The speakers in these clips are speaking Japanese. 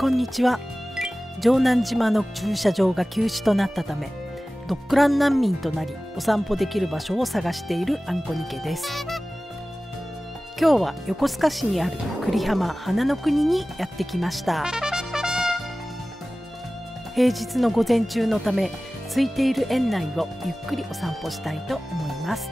こんにちは。城南島の駐車場が休止となったためドッグラン難民となりお散歩できる場所を探しているあんこに家です。今日は横須賀市にある栗浜花の国にやってきました。平日の午前中のため空いている園内をゆっくりお散歩したいと思います。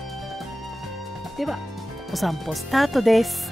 ではお散歩スタートです。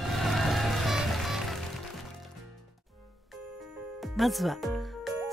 まずは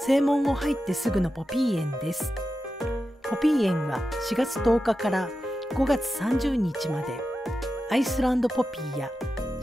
正門を入ってすぐのポピー園です。ポピー園は4月10日から5月30日までアイスランドポピーや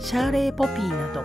シャーレーポピーなど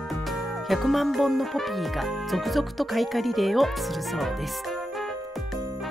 100万本のポピーが続々と開花リレーをするそうです。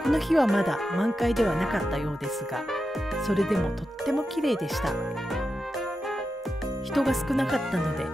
この日はまだ満開ではなかったようですがそれでもとっても綺麗でした。人が少なかったので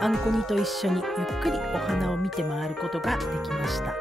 あんこにと一緒にゆっくりお花を見て回ることができました。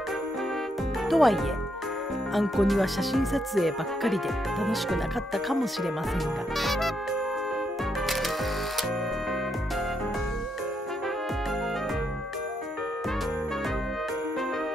とはいえあんこには写真撮影ばっかりで楽しくなかったかもしれませんが。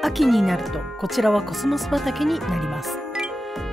秋になるとこちらはコスモス畑になります。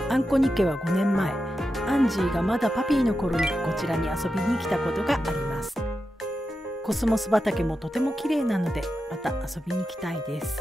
あんこに家は5年前アンジーがまだパピーの頃にこちらに遊びに来たことがあります。コスモス畑もとても綺麗なのでまた遊びに行きたいです。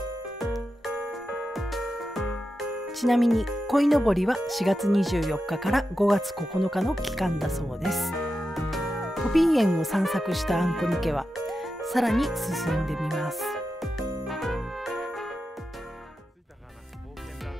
ちなみに鯉のぼりは4月24日から5月9日の期間だそうです。ポピー園を散策したあんこに家はさらに進んでみます。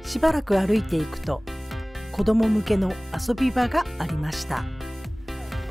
しばらく歩いていくと子供向けの遊び場がありました。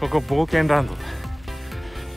ここ冒険ランド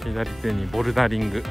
左手にボルダリング、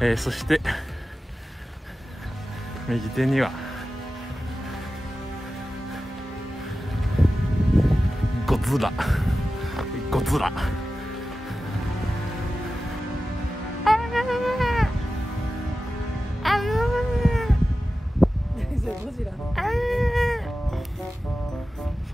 えー、そして右手にはゴズラ。ゴズラ。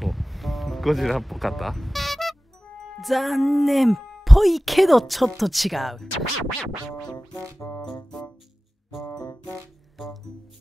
そう。ゴジラっぽかった？残念。っぽいけどちょっと違う。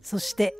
そして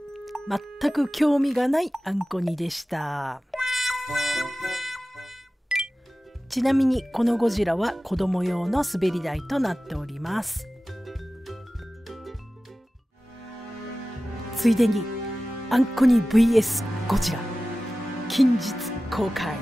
全く興味がないあんこにでした。ちなみにこのゴジラは子供用の滑り台となっております。ついでにあんこに VS ゴジラ近日公開。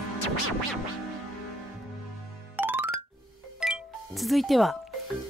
続いては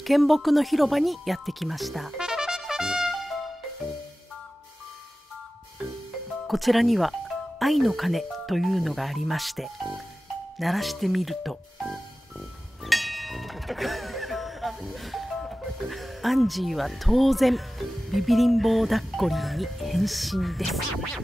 原木の広場にやってきました。こちらには愛の鐘というのがありまして鳴らしてみるとアンジーは当然ビビリンボーダッコリーに変身です。ちょっとびっくり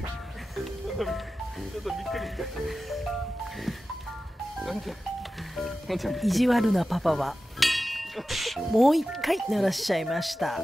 した。意地悪なパパはもう一回鳴らしちゃいました。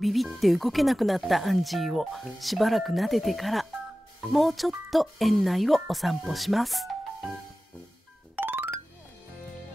ビビって動けなくなったアンジーをしばらく撫でてからもうちょっと園内をお散歩します。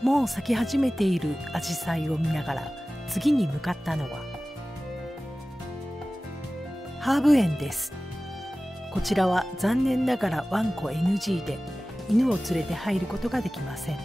もう咲き始めているアジサイを見ながら次に向かったのはハーブ園です。こちらは残念ながらワンコ NG で犬を連れて入ることができません。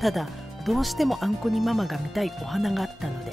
ただどうしてもあんこにママが見たいお花があったので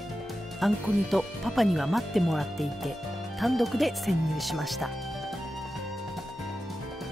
あんこにとパパには待ってもらっていて単独で潜入しました。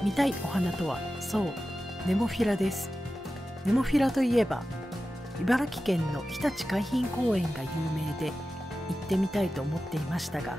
見たいお花とはそうネモフィラです。ネモフィラといえば茨城県の日立海浜公園が有名で行ってみたいと思っていましたが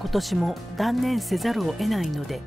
今年も断念せざるを得ないので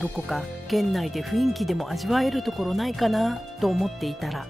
どこか県内で雰囲気でも味わえるところないかなと思っていたら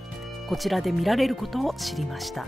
こちらで見られることを知りました。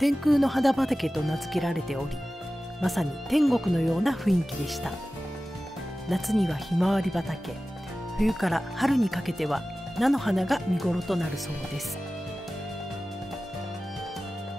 天空の花畑と名付けられておりまさに天国のような雰囲気でした。夏にはひまわり畑冬から春にかけては菜の花が見頃となるそうです。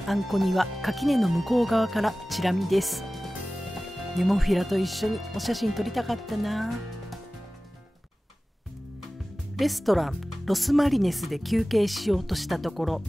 あんこには垣根の向こう側からチラ見です。ネモフィラと一緒にお写真撮りたかったな。レストランロスマリネスで休憩しようとしたところ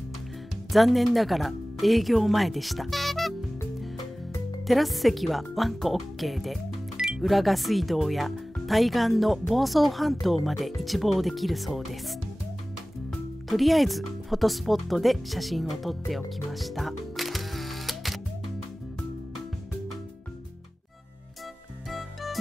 残念ながら営業前でした。テラス席はワンコ OK で浦賀水道や対岸の房総半島まで一望できるそうです。とりあえずフォトスポットで写真を撮っておきました。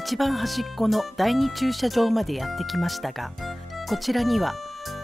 一番端っこの第2駐車場までやってきましたがこちらには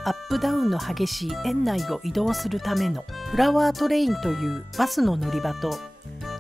アップダウンの激しい園内を移動するためのフラワートレインというバスの乗り場と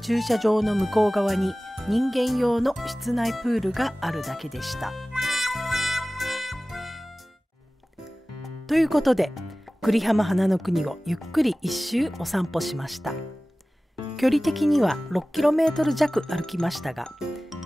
駐車場の向こう側に人間用の室内プールがあるだけでした。ということで栗浜花の国をゆっくり一周お散歩しました距離的には 6km 弱歩きましたが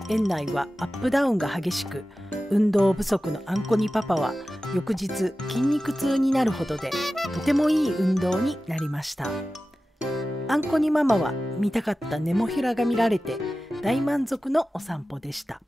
園内はアップダウンが激しく運動不足のあんこにパパは翌日筋肉痛になるほどでとてもいい運動になりましたあんこにママは見たかったネモフィラが見られて大満足のお散歩でした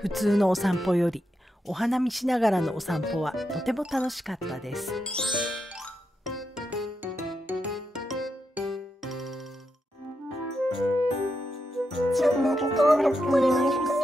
普通のお散歩よりお花見しながらのお散歩はとても楽しかったです。チャンネル登録お願いします。